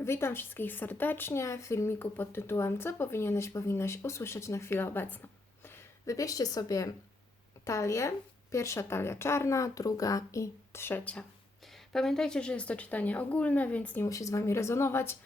Witam wszystkich serdecznie w filmiku pod tytułem Co powinieneś, powinnaś usłyszeć na chwilę obecną. Wybierzcie sobie talię. Pierwsza talia czarna, druga i trzecia. Pamiętajcie, że jest to czytanie ogólne, więc nie musi z Wami rezonować.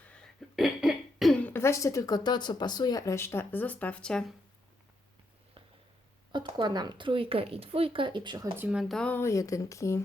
Weźcie tylko to, co pasuje, resztę zostawcie. Odkładam trójkę i dwójkę i przechodzimy do jedynki.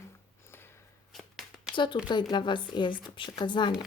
Co tutaj dla Was jest do przekazania?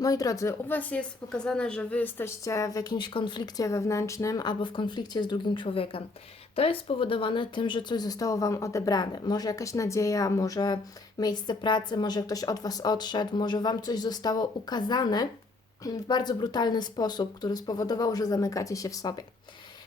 Moi drodzy, u Was jest pokazane, że Wy jesteście w jakimś konflikcie wewnętrznym albo w konflikcie z drugim człowiekiem. To jest spowodowane tym, że coś zostało Wam odebrane. Może jakaś nadzieja, może miejsce pracy, może ktoś od Was odszedł, może Wam coś zostało ukazane w bardzo brutalny sposób, który spowodował, że zamykacie się w sobie.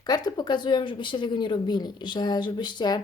Karty pokazują, żebyście tego nie robili, że żebyście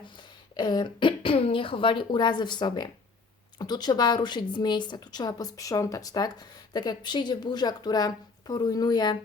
yy, nie chowali urazy w sobie. Tu trzeba ruszyć z miejsca, tu trzeba posprzątać, tak? Tak jak przyjdzie burza, która porujnuje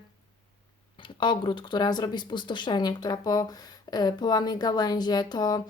ogród, która zrobi spustoszenie, która po, y, połamie gałęzie, to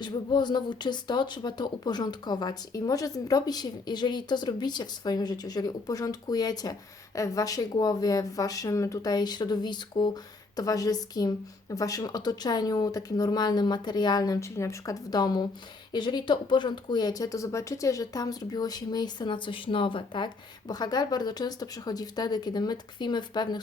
żeby było znowu czysto, trzeba to uporządkować. I może zrobi się, jeżeli to zrobicie w swoim życiu, jeżeli uporządkujecie e, w waszej głowie, w waszym tutaj środowisku towarzyskim, w waszym otoczeniu, takim normalnym, materialnym, czyli na przykład w domu, jeżeli to uporządkujecie, to zobaczycie, że tam zrobiło się miejsce na coś nowe, tak? Bo Hagar bardzo często przychodzi wtedy, kiedy my tkwimy w pewnych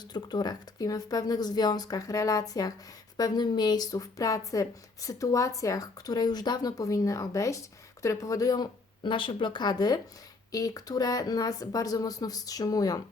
strukturach, tkwimy w pewnych związkach, relacjach, w pewnym miejscu, w pracy, w sytuacjach, które już dawno powinny odejść, które powodują nasze blokady i które nas bardzo mocno wstrzymują.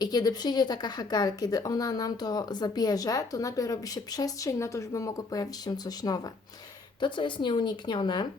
I kiedy przyjdzie taka Hagar, kiedy ona nam to zabierze, to nagle robi się przestrzeń na to, żeby mogło pojawić się coś nowe. To, co jest nieuniknione,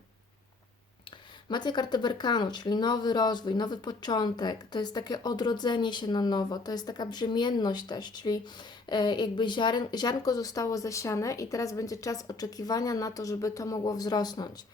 macie kartę Berkanu, czyli nowy rozwój, nowy początek, to jest takie odrodzenie się na nowo, to jest taka brzemienność też, czyli e, jakby ziarn, ziarnko zostało zasiane i teraz będzie czas oczekiwania na to, żeby to mogło wzrosnąć.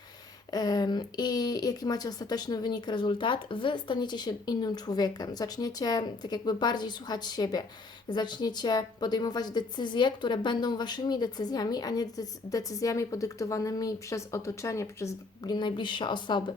I jaki macie ostateczny wynik, rezultat? Wy staniecie się innym człowiekiem, zaczniecie tak jakby bardziej słuchać siebie, zaczniecie podejmować decyzje, które będą waszymi decyzjami, a nie decyzjami podyktowanymi przez otoczenie, przez najbliższe osoby.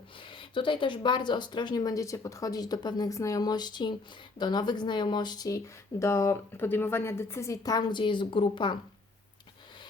Tutaj też bardzo ostrożnie będziecie podchodzić do pewnych znajomości, do nowych znajomości, do podejmowania decyzji tam, gdzie jest grupa.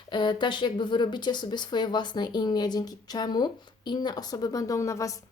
E, też jakby wyrobicie sobie swoje własne imię, dzięki czemu inne osoby będą na Was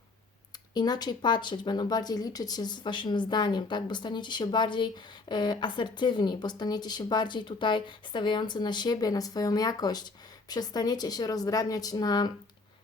inaczej patrzeć, będą bardziej liczyć się z Waszym zdaniem, tak? Bo staniecie się bardziej y, asertywni, bo staniecie się bardziej tutaj stawiający na siebie, na swoją jakość. Przestaniecie się rozdrabniać na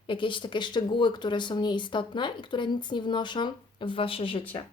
jakieś takie szczegóły, które są nieistotne i które nic nie wnoszą w Wasze życie.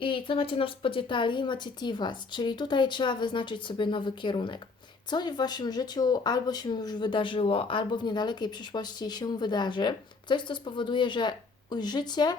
I co macie na spodzie talii? Macie Tivas, czyli tutaj trzeba wyznaczyć sobie nowy kierunek. Coś w Waszym życiu albo się już wydarzyło, albo w niedalekiej przyszłości się wydarzy. Coś, co spowoduje, że ujrzycie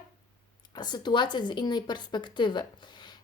sytuację z innej perspektywy.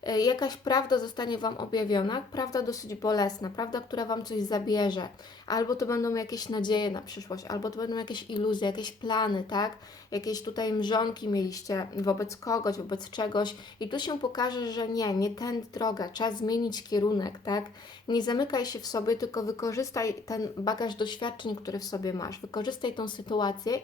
E, jakaś prawda zostanie Wam objawiona, prawda dosyć bolesna, prawda, która Wam coś zabierze, albo to będą jakieś nadzieje na przyszłość, albo to będą jakieś iluzje, jakieś plany, tak? Jakieś tutaj mrzonki mieliście wobec kogoś, wobec czegoś i tu się pokaże, że nie, nie ten droga, czas zmienić kierunek, tak? Nie zamykaj się w sobie, tylko wykorzystaj ten bagaż doświadczeń, który w sobie masz, wykorzystaj tą sytuację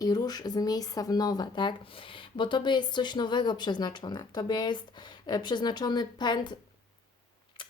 i rusz z miejsca w nowe, tak? Bo Tobie jest coś nowego przeznaczone, Tobie jest przeznaczony pęd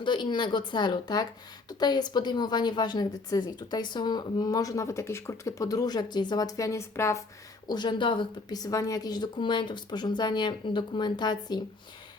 do innego celu, tak? Tutaj jest podejmowanie ważnych decyzji, tutaj są może nawet jakieś krótkie podróże, gdzieś załatwianie spraw urzędowych, podpisywanie jakichś dokumentów, sporządzanie dokumentacji,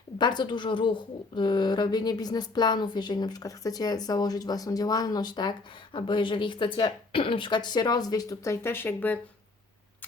bardzo dużo ruchu, yy, robienie biznesplanów, jeżeli na przykład chcecie założyć własną działalność, tak? Albo jeżeli chcecie na przykład się rozwieść, tutaj też jakby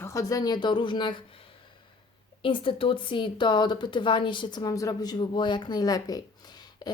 chodzenie do różnych instytucji, do dopytywanie się, co mam zrobić, żeby było jak najlepiej. Yy,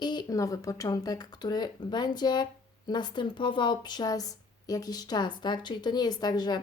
I nowy początek, który będzie następował przez jakiś czas, tak? Czyli to nie jest tak, że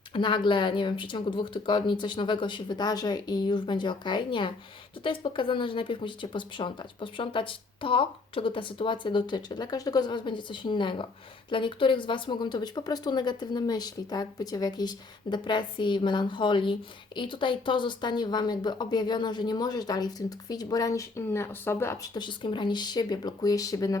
nagle, nie wiem, w przeciągu dwóch tygodni coś nowego się wydarzy i już będzie ok. Nie. Tutaj jest pokazane, że najpierw musicie posprzątać. Posprzątać to, czego ta sytuacja dotyczy. Dla każdego z Was będzie coś innego. Dla niektórych z Was mogą to być po prostu negatywne myśli, tak? Bycie w jakiejś depresji, melancholii i tutaj to zostanie Wam jakby objawione, że nie możesz dalej w tym tkwić, bo ranisz inne osoby, a przede wszystkim ranisz siebie, blokujesz siebie na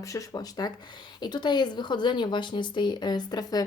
przyszłość, tak? I tutaj jest wychodzenie właśnie z tej e, strefy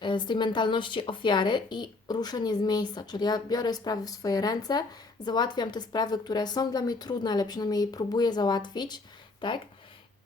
z tej mentalności ofiary i ruszenie z miejsca, czyli ja biorę sprawy w swoje ręce, załatwiam te sprawy, które są dla mnie trudne, ale przynajmniej próbuję załatwić, tak?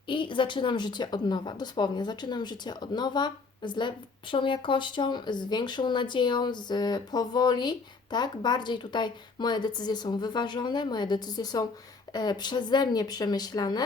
I zaczynam życie od nowa. Dosłownie, zaczynam życie od nowa z lepszą jakością, z większą nadzieją, z powoli, tak? Bardziej tutaj moje decyzje są wyważone, moje decyzje są e, przeze mnie przemyślane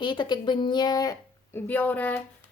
i tak jakby nie biorę E,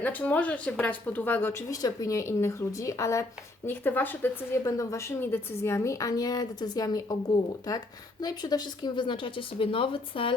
Znaczy, możecie brać pod uwagę oczywiście opinie innych ludzi, ale niech te Wasze decyzje będą Waszymi decyzjami, a nie decyzjami ogółu, tak? No i przede wszystkim wyznaczacie sobie nowy cel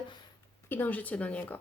i dążycie do niego.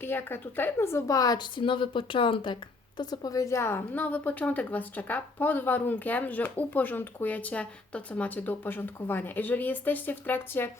I jaka tutaj? No zobaczcie, nowy początek. To, co powiedziałam, nowy początek Was czeka, pod warunkiem, że uporządkujecie to, co macie do uporządkowania. Jeżeli jesteście w trakcie e,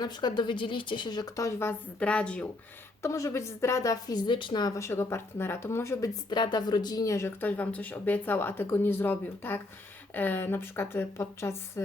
na przykład dowiedzieliście się, że ktoś Was zdradził, to może być zdrada fizyczna Waszego partnera, to może być zdrada w rodzinie, że ktoś Wam coś obiecał, a tego nie zrobił, tak? E, na przykład e, podczas,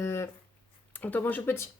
e, to może być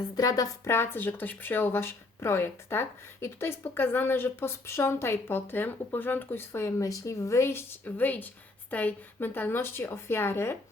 zdrada w pracy, że ktoś przyjął Wasz projekt, tak? I tutaj jest pokazane, że posprzątaj po tym, uporządkuj swoje myśli, wyjść, wyjdź z tej mentalności ofiary, E,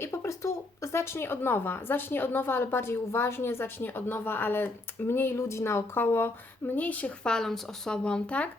I po prostu zacznij od nowa. Zacznij od nowa, ale bardziej uważnie, zacznij od nowa, ale mniej ludzi naokoło, mniej się chwaląc osobą, tak?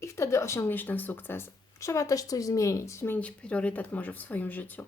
I wtedy osiągniesz ten sukces. Trzeba też coś zmienić, zmienić priorytet może w swoim życiu.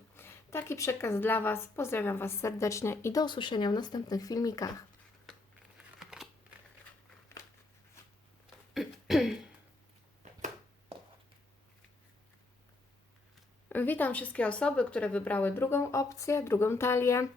Taki przekaz dla Was. Pozdrawiam Was serdecznie i do usłyszenia w następnych filmikach. Witam wszystkie osoby, które wybrały drugą opcję, drugą talię.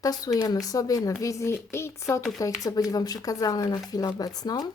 Tasujemy sobie na wizji i co tutaj chce być Wam przekazane na chwilę obecną.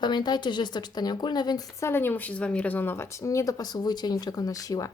Pamiętajcie, że jest to czytanie ogólne, więc wcale nie musi z Wami rezonować. Nie dopasowujcie niczego na siłę.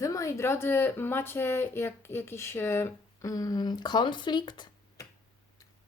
Wy, moi drodzy, macie jak, jakiś e, mm, konflikt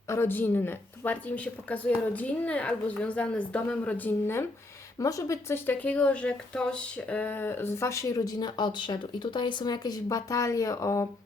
rodzinny. To bardziej mi się pokazuje rodzinny albo związany z domem rodzinnym. Może być coś takiego, że ktoś e, z waszej rodziny odszedł i tutaj są jakieś batalie o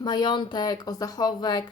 majątek, o zachowek,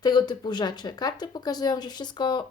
tego typu rzeczy. Karty pokazują, że wszystko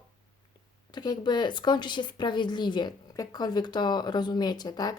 tak jakby skończy się sprawiedliwie, jakkolwiek to rozumiecie, tak?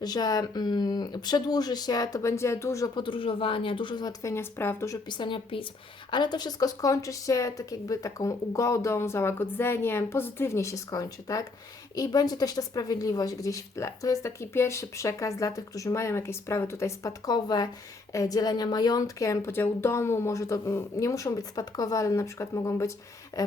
Że mm, przedłuży się, to będzie dużo podróżowania, dużo załatwiania spraw, dużo pisania pism, ale to wszystko skończy się tak jakby taką ugodą, załagodzeniem, pozytywnie się skończy, tak? I będzie też ta sprawiedliwość gdzieś w tle. To jest taki pierwszy przekaz dla tych, którzy mają jakieś sprawy tutaj spadkowe, e, dzielenia majątkiem, podziału domu, może to mm, nie muszą być spadkowe, ale na przykład mogą być e,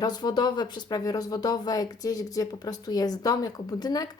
rozwodowe, przy sprawie rozwodowej, gdzieś, gdzie po prostu jest dom jako budynek,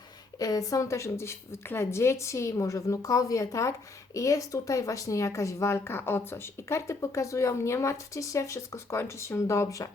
są też gdzieś w tle dzieci, może wnukowie, tak? I jest tutaj właśnie jakaś walka o coś. I karty pokazują, nie martwcie się, wszystko skończy się dobrze.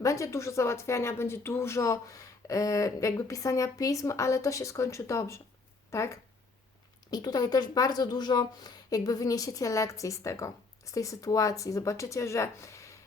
Będzie dużo załatwiania, będzie dużo y, jakby pisania pism, ale to się skończy dobrze, tak? I tutaj też bardzo dużo jakby wyniesiecie lekcji z tego, z tej sytuacji. Zobaczycie, że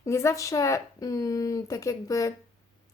nie zawsze mm, tak jakby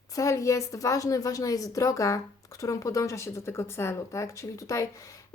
cel jest ważny, ważna jest droga, którą podąża się do tego celu, tak? Czyli tutaj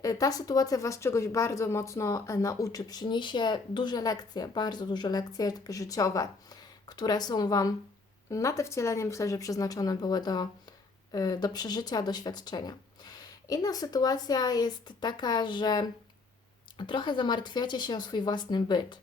y, ta sytuacja Was czegoś bardzo mocno e, nauczy, przyniesie duże lekcje, bardzo duże lekcje takie życiowe, które są Wam na te wcielenie myślę, że przeznaczone były do, y, do przeżycia, doświadczenia. Inna sytuacja jest taka, że trochę zamartwiacie się o swój własny byt,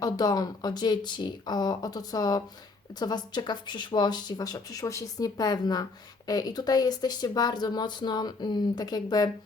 o dom, o dzieci, o, o to, co co Was czeka w przyszłości, Wasza przyszłość jest niepewna. E, I tutaj jesteście bardzo mocno mm, tak jakby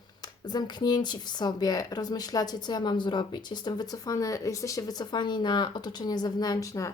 zamknięci w sobie, rozmyślacie, co ja mam zrobić. Jestem wycofany, jesteście wycofani na otoczenie zewnętrzne.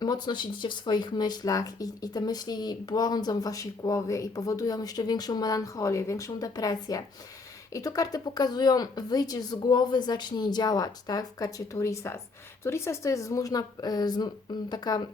mocno siedzicie w swoich myślach i, i te myśli błądzą w waszej głowie i powodują jeszcze większą melancholię, większą depresję. I tu karty pokazują, wyjdź z głowy, zacznij działać, tak? W karcie Turisas. Turisas to jest zmużna, e, taka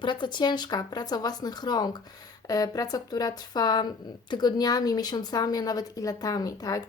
praca ciężka, praca własnych rąk, e, praca, która trwa tygodniami, miesiącami, a nawet i latami, tak?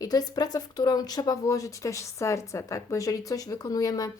I to jest praca, w którą trzeba włożyć też serce, tak? Bo jeżeli coś wykonujemy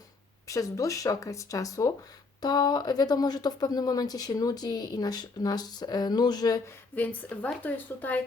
przez dłuższy okres czasu, to wiadomo, że to w pewnym momencie się nudzi i nas, nas e, nuży, więc warto jest tutaj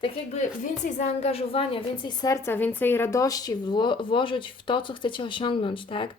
tak jakby więcej zaangażowania, więcej serca, więcej radości wło- włożyć w to, co chcecie osiągnąć, tak?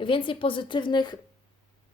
Więcej pozytywnych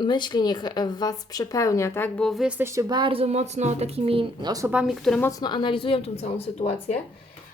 myśli niech e, Was przepełnia, tak? Bo Wy jesteście bardzo mocno takimi osobami, które mocno analizują tą całą sytuację.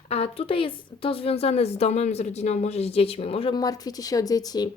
A tutaj jest to związane z domem, z rodziną, może z dziećmi. Może martwicie się o dzieci,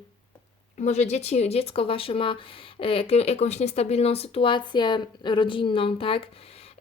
może dzieci, dziecko Wasze ma e, jak- jakąś niestabilną sytuację rodzinną, tak?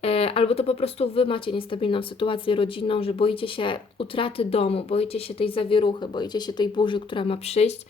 E, Albo to po prostu Wy macie niestabilną sytuację rodzinną, że boicie się utraty domu, boicie się tej zawieruchy, boicie się tej burzy, która ma przyjść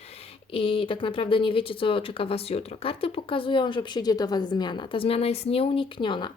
i tak naprawdę nie wiecie, co czeka Was jutro. Karty pokazują, że przyjdzie do Was zmiana. Ta zmiana jest nieunikniona.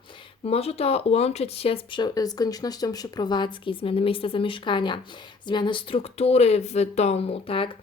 Może to łączyć się z, z koniecznością przeprowadzki, zmiany miejsca zamieszkania, zmiany struktury w domu, tak?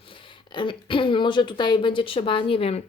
Może tutaj będzie trzeba, nie wiem,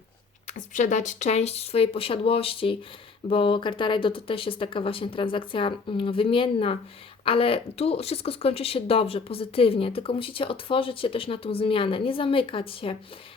sprzedać część swojej posiadłości, bo karta Rajdo to też jest taka właśnie transakcja mm, wymienna, ale tu wszystko skończy się dobrze, pozytywnie, tylko musicie otworzyć się też na tą zmianę, nie zamykać się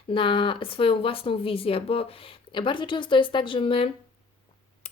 na swoją własną wizję, bo bardzo często jest tak, że my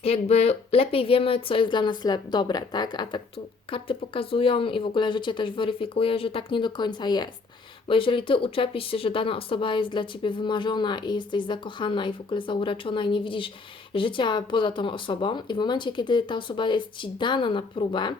jakby lepiej wiemy, co jest dla nas dobre, tak? A tak tu karty pokazują i w ogóle życie też weryfikuje, że tak nie do końca jest. Bo jeżeli ty uczepisz się, że dana osoba jest dla ciebie wymarzona i jesteś zakochana i w ogóle zauraczona i nie widzisz życia poza tą osobą, i w momencie, kiedy ta osoba jest ci dana na próbę,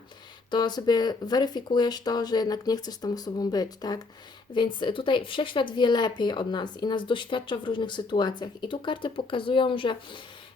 to sobie weryfikujesz to, że jednak nie chcesz tą osobą być, tak? Więc tutaj wszechświat wie lepiej od nas i nas doświadcza w różnych sytuacjach. I tu karty pokazują, że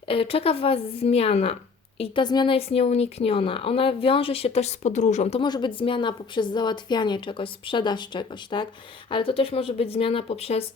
e, czeka Was zmiana. I ta zmiana jest nieunikniona. Ona wiąże się też z podróżą. To może być zmiana poprzez załatwianie czegoś, sprzedaż czegoś, tak? Ale to też może być zmiana poprzez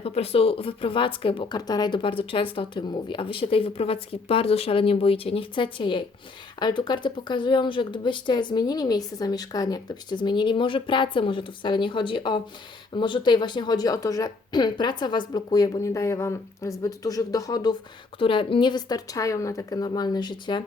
po prostu wyprowadzkę, bo karta Rajdo bardzo często o tym mówi, a Wy się tej wyprowadzki bardzo szalenie boicie, nie chcecie jej. Ale tu karty pokazują, że gdybyście zmienili miejsce zamieszkania, gdybyście zmienili może pracę, może tu wcale nie chodzi o, może tutaj właśnie chodzi o to, że praca Was blokuje, bo nie daje Wam zbyt dużych dochodów, które nie wystarczają na takie normalne życie.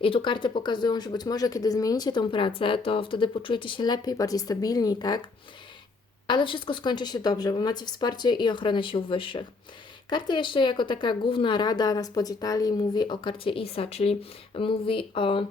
I tu karty pokazują, że być może kiedy zmienicie tą pracę, to wtedy poczujecie się lepiej, bardziej stabilni, tak? Ale wszystko skończy się dobrze, bo macie wsparcie i ochronę sił wyższych. Karty jeszcze jako taka główna rada na spodzie talii mówi o karcie Isa, czyli mówi o,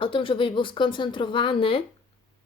o tym, żebyś był skoncentrowany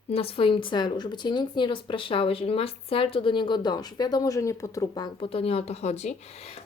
na swoim celu, żeby Cię nic nie rozpraszało. Jeżeli masz cel, to do niego dąż. Wiadomo, że nie po trupach, bo to nie o to chodzi,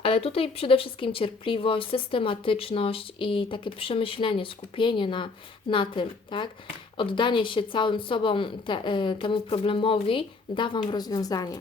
ale tutaj przede wszystkim cierpliwość, systematyczność i takie przemyślenie, skupienie na, na tym, tak? Oddanie się całym sobą te, e, temu problemowi da Wam rozwiązanie.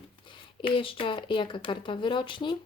I jeszcze jaka karta wyroczni?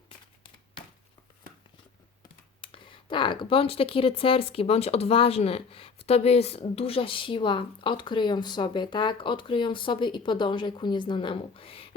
Tak, bądź taki rycerski, bądź odważny. Tobie jest duża siła, odkryj ją w sobie, tak? Odkryj ją w sobie i podążaj ku nieznanemu.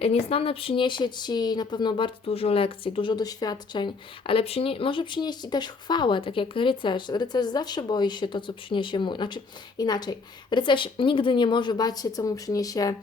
Nieznane przyniesie ci na pewno bardzo dużo lekcji, dużo doświadczeń, ale przynie może przynieść ci też chwałę, tak jak rycerz. Rycerz zawsze boi się to, co przyniesie mu. Znaczy inaczej, rycerz nigdy nie może bać się, co mu przyniesie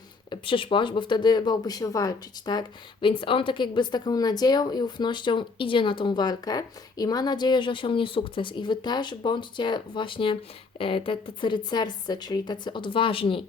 przyszłość, bo wtedy bałby się walczyć, tak? Więc on tak jakby z taką nadzieją i ufnością idzie na tą walkę i ma nadzieję, że osiągnie sukces. I wy też bądźcie właśnie e, te, tacy rycerscy, czyli tacy odważni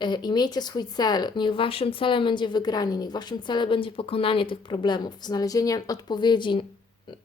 e, i miejcie swój cel. Niech waszym celem będzie wygranie, niech waszym celem będzie pokonanie tych problemów, znalezienie odpowiedzi,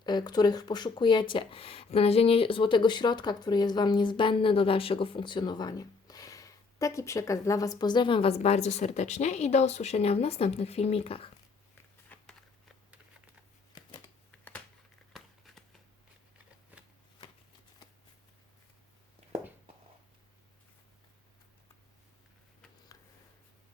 e, których poszukujecie, znalezienie złotego środka, który jest wam niezbędny do dalszego funkcjonowania. Taki przekaz dla Was. Pozdrawiam Was bardzo serdecznie i do usłyszenia w następnych filmikach.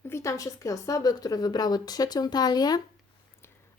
Witam wszystkie osoby, które wybrały trzecią talię.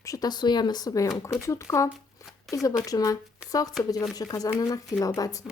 Przytasujemy sobie ją króciutko i zobaczymy, co chce być Wam przekazane na chwilę obecną.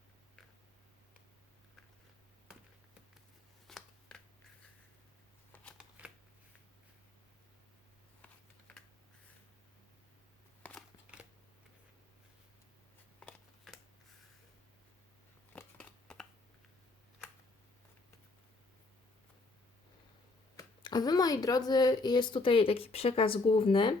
A wy, moi drodzy, jest tutaj taki przekaz główny,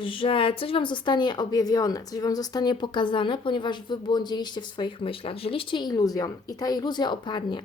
że coś wam zostanie objawione, coś wam zostanie pokazane, ponieważ wy błądziliście w swoich myślach, żyliście iluzją i ta iluzja opadnie.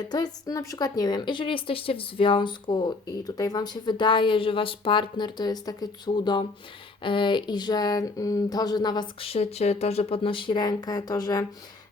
Y, To jest na przykład, nie wiem, jeżeli jesteście w związku i tutaj wam się wydaje, że wasz partner to jest takie cudo y, i że mm, to, że na was krzyczy, to, że podnosi rękę, to, że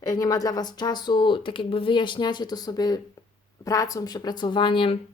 y, nie ma dla was czasu, tak jakby wyjaśniacie to sobie pracą, przepracowaniem,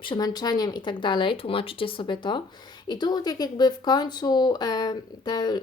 przemęczeniem i tak dalej, tłumaczycie sobie to. I tu tak jakby w końcu e, te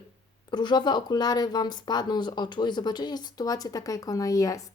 różowe okulary Wam spadną z oczu i zobaczycie sytuację taka, jak ona jest.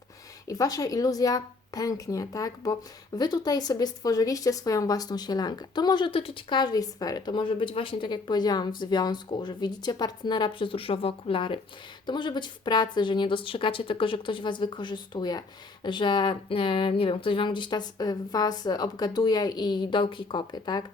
I Wasza iluzja pęknie, tak? Bo Wy tutaj sobie stworzyliście swoją własną sielankę. To może dotyczyć każdej sfery. To może być właśnie, tak jak powiedziałam, w związku, że widzicie partnera przez różowe okulary. To może być w pracy, że nie dostrzegacie tego, że ktoś Was wykorzystuje, że, e, nie wiem, ktoś Wam gdzieś tas, e, Was obgaduje i dołki kopie, tak?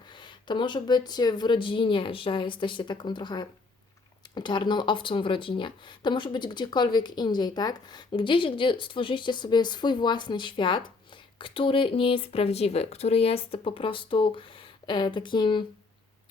To może być w rodzinie, że jesteście taką trochę czarną owcą w rodzinie. To może być gdziekolwiek indziej, tak? Gdzieś, gdzie stworzyliście sobie swój własny świat, który nie jest prawdziwy, który jest po prostu e, takim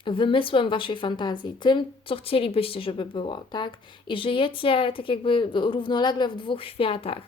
wymysłem waszej fantazji, tym, co chcielibyście, żeby było, tak? I żyjecie tak jakby równolegle w dwóch światach.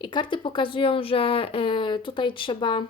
I karty pokazują, że e, tutaj trzeba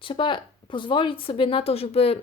trzeba pozwolić sobie na to, żeby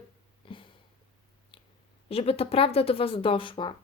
żeby ta prawda do Was doszła,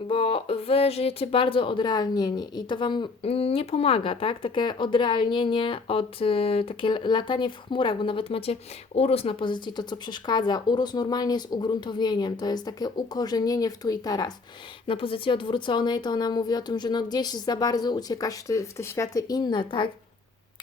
bo Wy żyjecie bardzo odrealnieni i to Wam nie pomaga, tak? Takie odrealnienie od, y, takie latanie w chmurach, bo nawet macie urósł na pozycji to, co przeszkadza. Urósł normalnie jest ugruntowieniem, to jest takie ukorzenienie w tu i teraz. Na pozycji odwróconej to ona mówi o tym, że no gdzieś za bardzo uciekasz w te, w te światy inne, tak?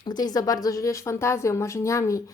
Gdzieś za bardzo żyjesz fantazją, marzeniami,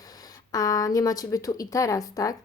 a nie ma Ciebie tu i teraz, tak?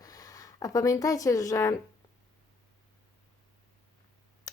A pamiętajcie, że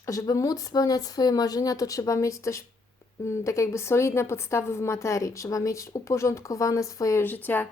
żeby móc spełniać swoje marzenia, to trzeba mieć też mm, tak jakby solidne podstawy w materii. Trzeba mieć uporządkowane swoje życie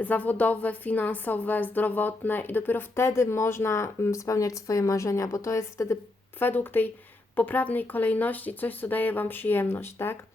zawodowe, finansowe, zdrowotne i dopiero wtedy można mm, spełniać swoje marzenia, bo to jest wtedy według tej poprawnej kolejności coś, co daje Wam przyjemność, tak?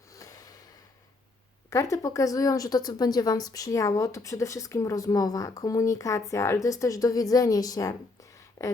Karty pokazują, że to, co będzie Wam sprzyjało, to przede wszystkim rozmowa, komunikacja, ale to jest też dowiedzenie się,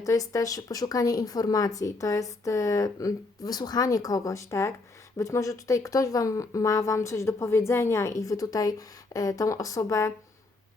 to jest też poszukanie informacji, to jest e, wysłuchanie kogoś, tak? Być może tutaj ktoś wam, ma Wam coś do powiedzenia i Wy tutaj e, tą osobę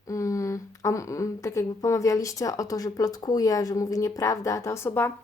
um, tak jakby pomawialiście o to, że plotkuje, że mówi nieprawda, a ta osoba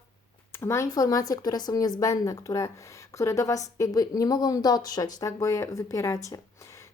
ma informacje, które są niezbędne, które, które do Was jakby nie mogą dotrzeć, tak? Bo je wypieracie.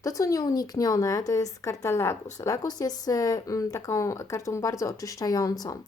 To, co nieuniknione, to jest karta Lagus. Lagus jest taką kartą bardzo oczyszczającą.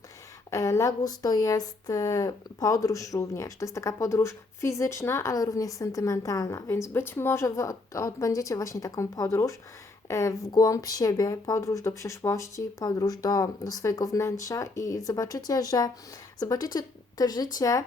E, Lagus to jest e, podróż również. To jest taka podróż fizyczna, ale również sentymentalna, więc być może Wy odbędziecie właśnie taką podróż e, w głąb siebie, podróż do przeszłości, podróż do, do swojego wnętrza i zobaczycie, że zobaczycie to życie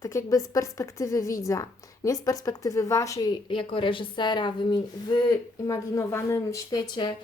tak jakby z perspektywy widza, nie z perspektywy Waszej jako reżysera w wyimaginowanym świecie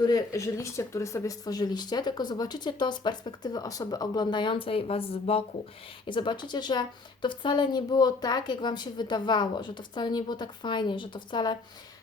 który żyliście, który sobie stworzyliście, tylko zobaczycie to z perspektywy osoby oglądającej Was z boku i zobaczycie, że to wcale nie było tak, jak Wam się wydawało, że to wcale nie było tak fajnie, że to wcale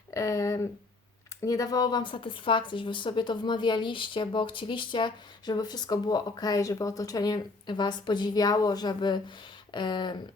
yy, nie dawało Wam satysfakcji, że Wy sobie to wmawialiście, bo chcieliście, żeby wszystko było ok, żeby otoczenie Was podziwiało, żeby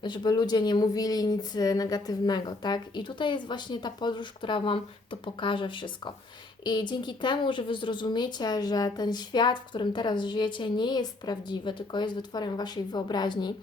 żeby ludzie nie mówili nic negatywnego, tak? I tutaj jest właśnie ta podróż, która Wam to pokaże wszystko. I dzięki temu, że Wy zrozumiecie, że ten świat, w którym teraz żyjecie, nie jest prawdziwy, tylko jest wytworem Waszej wyobraźni,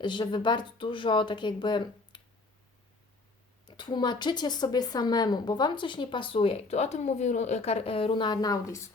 że Wy bardzo dużo tak jakby tłumaczycie sobie samemu, bo Wam coś nie pasuje. I tu o tym mówił e, Runa Naudis.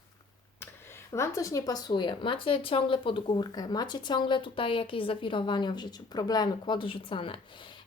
Wam coś nie pasuje, macie ciągle podgórkę, macie ciągle tutaj jakieś zawirowania w życiu, problemy, kłody rzucane.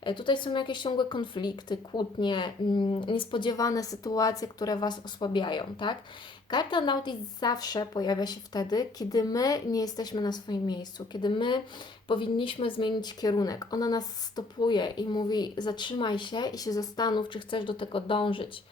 E, tutaj są jakieś ciągłe konflikty, kłótnie, mm, niespodziewane sytuacje, które Was osłabiają, tak? Karta Nautis zawsze pojawia się wtedy, kiedy my nie jesteśmy na swoim miejscu, kiedy my powinniśmy zmienić kierunek. Ona nas stopuje i mówi: zatrzymaj się i się zastanów, czy chcesz do tego dążyć.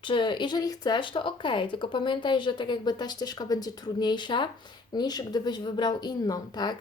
Czy jeżeli chcesz, to ok, tylko pamiętaj, że tak jakby ta ścieżka będzie trudniejsza niż gdybyś wybrał inną, tak?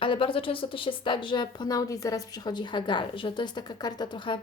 Ale bardzo często też jest tak, że po Naudi zaraz przychodzi Hagal, że to jest taka karta trochę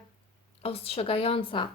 ostrzegająca,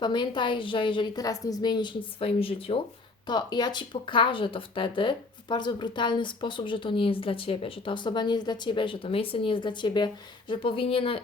Pamiętaj, że jeżeli teraz nie zmienisz nic w swoim życiu, to ja ci pokażę to wtedy w bardzo brutalny sposób, że to nie jest dla ciebie, że ta osoba nie jest dla ciebie, że to miejsce nie jest dla ciebie, że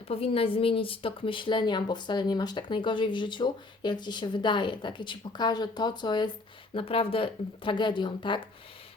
powinnaś zmienić tok myślenia, bo wcale nie masz tak najgorzej w życiu, jak ci się wydaje, tak? Ja ci pokażę to, co jest naprawdę tragedią, tak?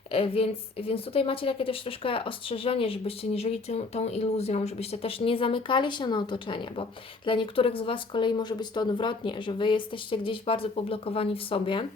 E, Więc, więc tutaj macie takie też troszkę ostrzeżenie, żebyście nie żyli tą, tą iluzją, żebyście też nie zamykali się na otoczenie, bo dla niektórych z Was z kolei może być to odwrotnie, że Wy jesteście gdzieś bardzo poblokowani w sobie,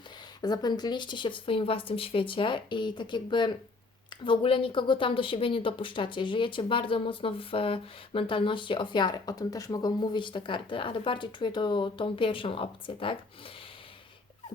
zapętliliście się w swoim własnym świecie i tak jakby w ogóle nikogo tam do siebie nie dopuszczacie. Żyjecie bardzo mocno w e, mentalności ofiary. O tym też mogą mówić te karty, ale bardziej czuję to, tą pierwszą opcję, tak?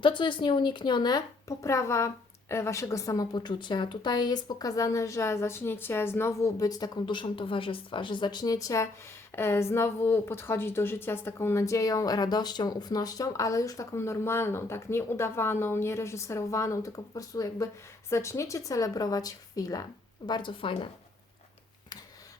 To, co jest nieuniknione, poprawa waszego samopoczucia. Tutaj jest pokazane, że zaczniecie znowu być taką duszą towarzystwa, że zaczniecie e, znowu podchodzić do życia z taką nadzieją, radością, ufnością, ale już taką normalną, tak nie udawaną, nie reżyserowaną, tylko po prostu jakby zaczniecie celebrować chwilę. Bardzo fajne.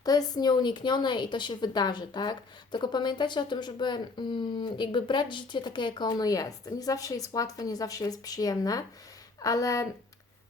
To jest nieuniknione i to się wydarzy, tak? Tylko pamiętajcie o tym, żeby mm, jakby brać życie takie, jak ono jest. Nie zawsze jest łatwe, nie zawsze jest przyjemne, ale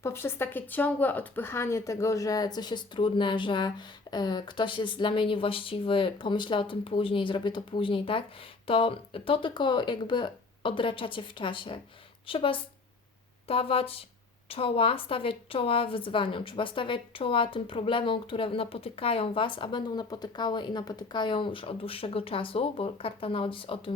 poprzez takie ciągłe odpychanie tego, że coś jest trudne, że e, ktoś jest dla mnie niewłaściwy, pomyślę o tym później, zrobię to później, tak? To, to tylko jakby odraczacie w czasie. Trzeba stawać czoła, stawiać czoła wyzwaniom, trzeba stawiać czoła tym problemom, które napotykają Was, a będą napotykały i napotykają już od dłuższego czasu, bo karta Naodis o tym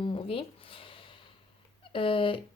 mówi. Yy,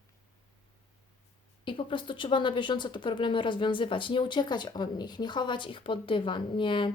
i po prostu trzeba na bieżąco te problemy rozwiązywać, nie uciekać od nich, nie chować ich pod dywan, nie,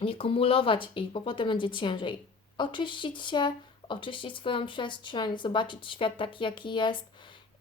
nie kumulować ich, bo potem będzie ciężej. Oczyścić się, oczyścić swoją przestrzeń, zobaczyć świat taki, jaki jest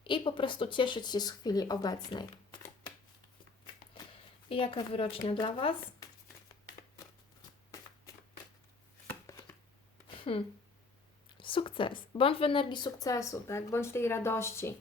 i po prostu cieszyć się z chwili obecnej. I jaka wyrocznia dla Was? Hmm. Sukces. Bądź w energii sukcesu, tak? Bądź tej radości.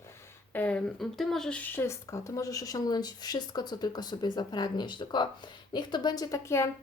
Ty możesz wszystko, ty możesz osiągnąć wszystko, co tylko sobie zapragniesz. Tylko niech to będzie takie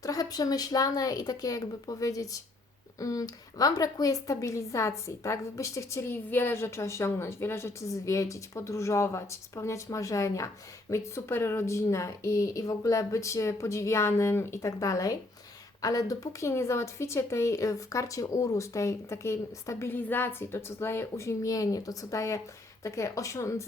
trochę przemyślane i takie, jakby powiedzieć, mm, Wam brakuje stabilizacji, tak? Wy byście chcieli wiele rzeczy osiągnąć, wiele rzeczy zwiedzić, podróżować, spełniać marzenia, mieć super rodzinę i, i w ogóle być e, podziwianym i tak dalej. Ale dopóki nie załatwicie tej e, w karcie urósł, tej takiej stabilizacji, to co daje uziemienie, to co daje takie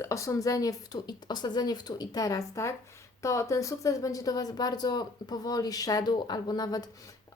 osądzenie w tu i, osadzenie w tu i teraz, tak? To ten sukces będzie do Was bardzo powoli szedł, albo nawet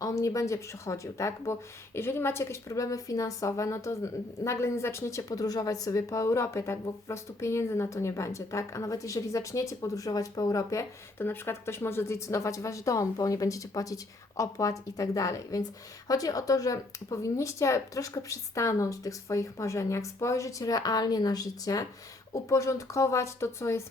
on nie będzie przychodził, tak? Bo jeżeli macie jakieś problemy finansowe, no to nagle nie zaczniecie podróżować sobie po Europie, tak? Bo po prostu pieniędzy na to nie będzie, tak? A nawet jeżeli zaczniecie podróżować po Europie, to na przykład ktoś może zlicytować Wasz dom, bo nie będziecie płacić opłat i tak dalej. Więc chodzi o to, że powinniście troszkę przystanąć w tych swoich marzeniach, spojrzeć realnie na życie, uporządkować to, co jest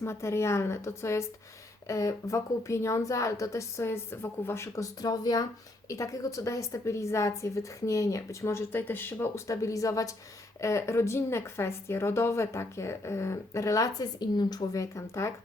materialne, to, co jest e, wokół pieniądza, ale to też, co jest wokół Waszego zdrowia i takiego, co daje stabilizację, wytchnienie. Być może tutaj też trzeba ustabilizować e, rodzinne kwestie, rodowe takie, e, relacje z innym człowiekiem, tak?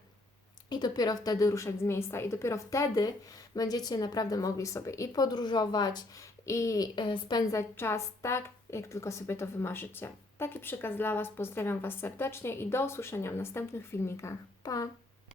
I dopiero wtedy ruszać z miejsca, i dopiero wtedy będziecie naprawdę mogli sobie i podróżować, i e, spędzać czas tak, jak tylko sobie to wymarzycie. Taki przekaz dla Was. Pozdrawiam Was serdecznie i do usłyszenia w następnych filmikach. Pa!